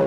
Hey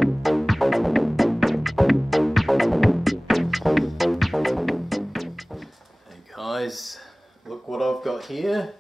guys, look what I've got here.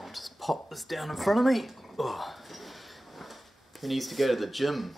I'll just pop this down in front of me. Oh. Who needs to go to the gym?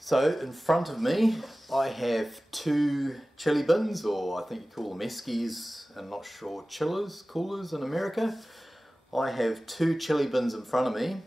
So in front of me I have two chili bins or I think you call them eskies and not sure chillers, coolers in America. I have two chili bins in front of me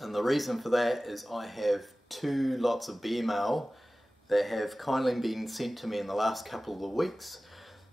and the reason for that is I have two lots of beer mail that have kindly been sent to me in the last couple of weeks.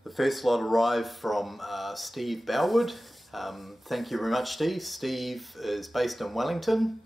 The first lot arrived from uh, Steve Bellward. Um, thank you very much Steve. Steve is based in Wellington.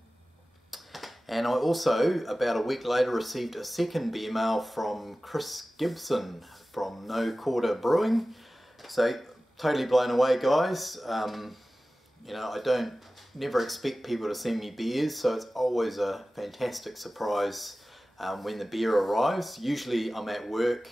And I also, about a week later, received a second beer mail from Chris Gibson from No Quarter Brewing. So, totally blown away guys. Um, you know, I don't never expect people to send me beers, so it's always a fantastic surprise um, when the beer arrives. Usually I'm at work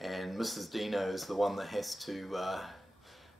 and Mrs. Dino is the one that has to uh,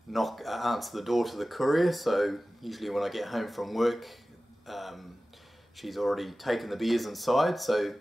knock, uh, answer the door to the courier. So usually when I get home from work, um, she's already taken the beers inside. So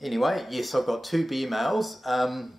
anyway, yes, I've got two beer mails. Um,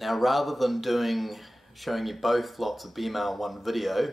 now rather than doing, showing you both lots of beer mail one video,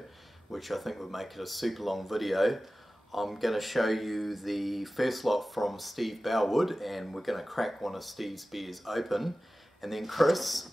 which I think would make it a super long video, I'm going to show you the first lot from Steve Bellward and we're going to crack one of Steve's beers open. And then Chris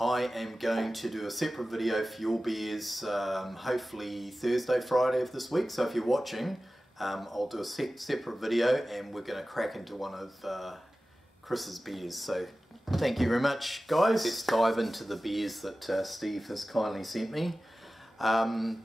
I am going to do a separate video for your beers um, hopefully Thursday Friday of this week. So if you're watching um, I'll do a se separate video and we're going to crack into one of uh, Chris's beers so thank you very much guys let's dive into the beers that uh, Steve has kindly sent me um,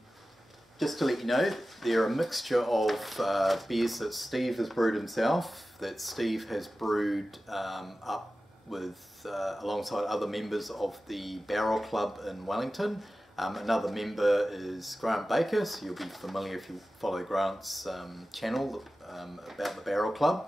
just to let you know, they're a mixture of uh, beers that Steve has brewed himself, that Steve has brewed um, up with uh, alongside other members of the Barrel Club in Wellington. Um, another member is Grant Baker, so you'll be familiar if you follow Grant's um, channel um, about the Barrel Club.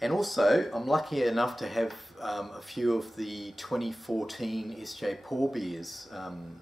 And also, I'm lucky enough to have um, a few of the 2014 SJ Pour beers um,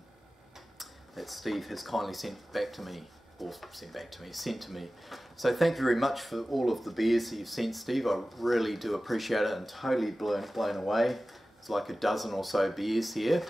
that Steve has kindly sent back to me, or sent back to me, sent to me. So thank you very much for all of the beers that you've sent, Steve. I really do appreciate it and totally blown, blown away. It's like a dozen or so beers here.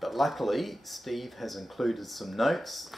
But luckily, Steve has included some notes.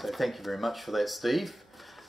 So thank you very much for that, Steve.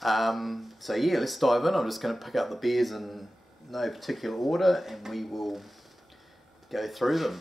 Um, so yeah, let's dive in. I'm just going to pick up the beers in no particular order and we will go through them.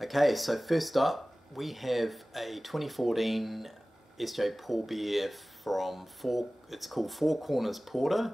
Okay, so first up, we have a 2014 SJ Pour beer from four. It's called Four Corners Porter.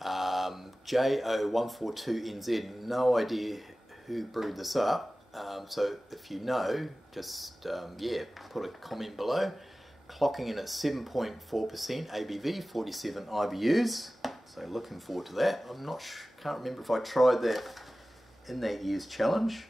Um, JO142NZ. No idea who brewed this up. Um, so if you know, just um, yeah, put a comment below. Clocking in at 7.4% ABV, 47 IBUs. So looking forward to that. I'm not. sure, Can't remember if I tried that in that year's challenge.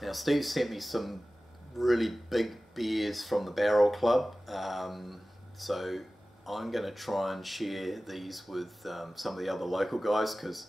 Now Steve sent me some really big beers from the Barrel Club, um, so I'm going to try and share these with um, some of the other local guys because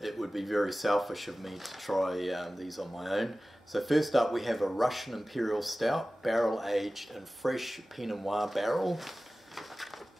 it would be very selfish of me to try um, these on my own. So first up we have a Russian Imperial Stout, barrel aged in fresh Pinot Noir barrel,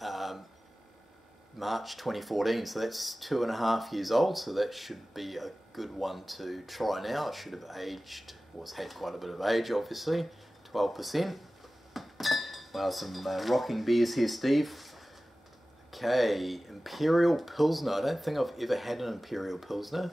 um, March 2014, so that's two and a half years old, so that should be a good one to try now. It should have aged was had quite a bit of age obviously, 12%. Well, some uh, rocking beers here, Steve. Okay, Imperial Pilsner. I don't think I've ever had an Imperial Pilsner.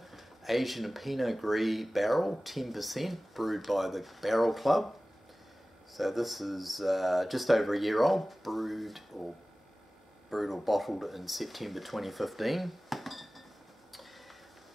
Asian Pinot Gris barrel, 10%, brewed by the Barrel Club. So this is uh, just over a year old, brewed or brewed or bottled in September 2015.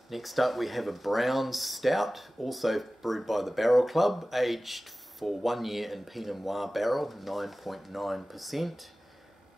Next up we have a brown stout, also brewed by the Barrel Club, aged for one year in Pinot Noir barrel, 9.9%.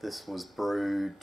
This was brewed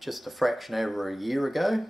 just a fraction over a year ago,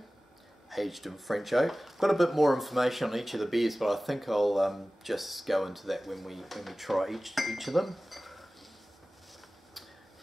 aged in French oak. I've got a bit more information on each of the beers, but I think I'll um, just go into that when we when we try each each of them.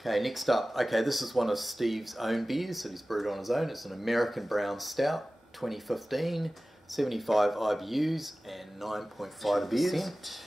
Okay, next up, okay, this is one of Steve's own beers that he's brewed on his own. It's an American Brown Stout, 2015, 75 IBUs and 9.5%.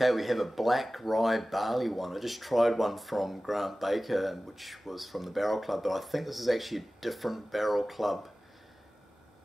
Okay, we have a black rye barley one. I just tried one from Grant Baker, which was from the Barrel Club, but I think this is actually a different Barrel Club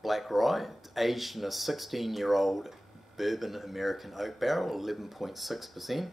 black rye. It's aged in a 16 year old bourbon American oak barrel, 11.6%.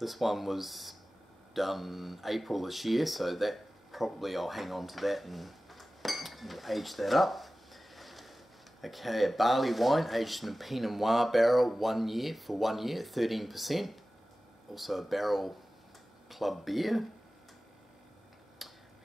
This one was done April this year, so that probably I'll hang on to that and age that up. Okay, a barley wine aged in a Pinot Noir barrel one year for one year, 13%. Also a barrel club beer.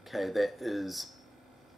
Okay, that is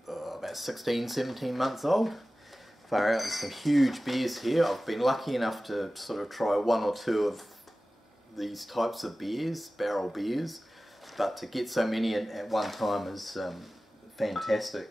uh, about 16, 17 months old. Far out, some huge beers here. I've been lucky enough to sort of try one or two of these types of beers, barrel beers, but to get so many at one time is um, fantastic.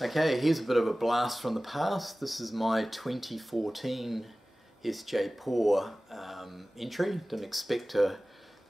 Okay, here's a bit of a blast from the past. This is my 2014 SJ Pour um, entry. Didn't expect to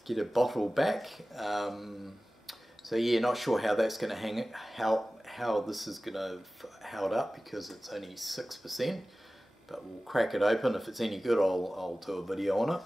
get a bottle back. Um, so yeah, not sure how that's going to hang, how how this is going to held up because it's only six percent. But we'll crack it open. If it's any good, I'll I'll do a video on it.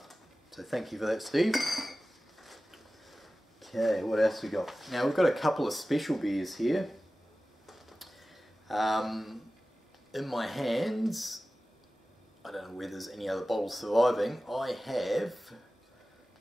So thank you for that, Steve. Okay, what else we got? Now we've got a couple of special beers here. Um, in my hands, I don't know whether there's any other bottles surviving, I have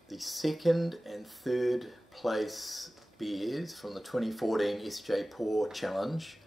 the second and third place beers from the 2014 SJ Pour Challenge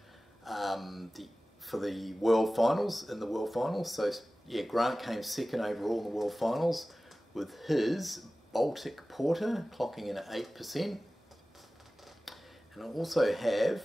um, the, for the World Finals, in the World Finals. So yeah, Grant came second overall in the World Finals with his Baltic Porter clocking in at 8%. And I also have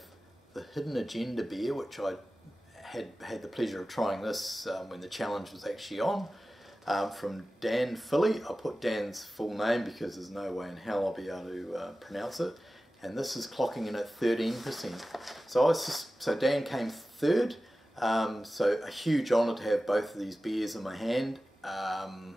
the Hidden Agenda beer, which I had had the pleasure of trying this um, when the challenge was actually on. Um, from Dan Philly. I put Dan's full name because there's no way in hell I'll be able to uh, pronounce it. And this is clocking in at 13%. So I just, so Dan came third. Um, so a huge honour to have both of these beers in my hand. Um,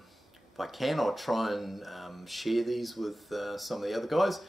if I can, I'll try and um, share these with uh, some of the other guys.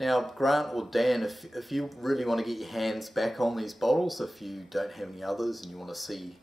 Now, Grant or Dan, if, if you really want to get your hands back on these bottles, if you don't have any others and you want to see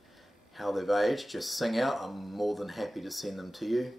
how they've aged, just sing out. I'm more than happy to send them to you.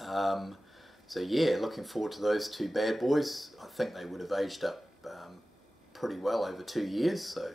Um, so yeah, looking forward to those two bad boys. I think they would have aged up um, pretty well over two years. So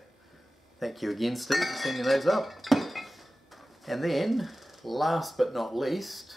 thank you again, Steve, for sending those up. And then, last but not least,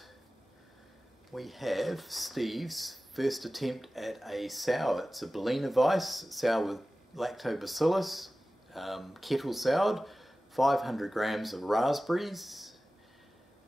we have Steve's first attempt at a sour. It's a Berliner Weiss sour with lactobacillus, um, kettle soured, 500 grams of raspberries,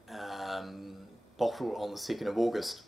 um, bottled on the 2nd of August.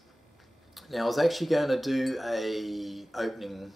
Now I was actually going to do a opening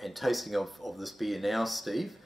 and tasting of, of this beer now, Steve,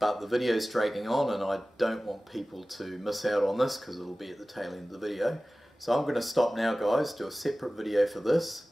but the video is dragging on and I don't want people to miss out on this because it'll be at the tail end of the video. So I'm going to stop now guys, do a separate video for this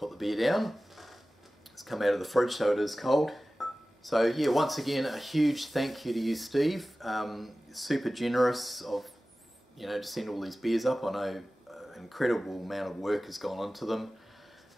put the beer down. It's come out of the fridge so it is cold. So yeah, once again, a huge thank you to you, Steve. Um, super generous of, you know, to send all these beers up. I know an incredible amount of work has gone into them.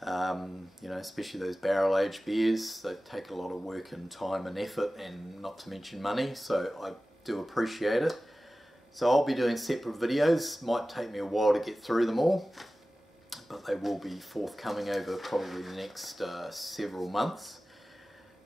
Um, you know, especially those barrel aged beers. They take a lot of work and time and effort and not to mention money. So I do appreciate it. So I'll be doing separate videos. Might take me a while to get through them all but they will be forthcoming over probably the next uh, several months.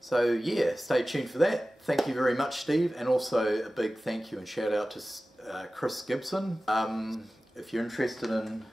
So yeah, stay tuned for that. Thank you very much, Steve, and also a big thank you and shout out to uh, Chris Gibson. Um, if you're interested in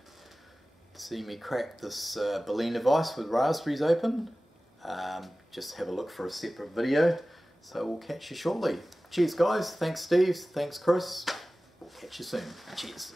seeing me crack this uh, Berliner with raspberries open, um, just have a look for a separate video. So we'll catch you shortly. Cheers, guys. Thanks, Steve. Thanks, Chris. We'll catch you soon. Cheers.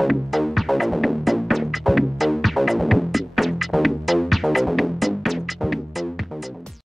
Thank you.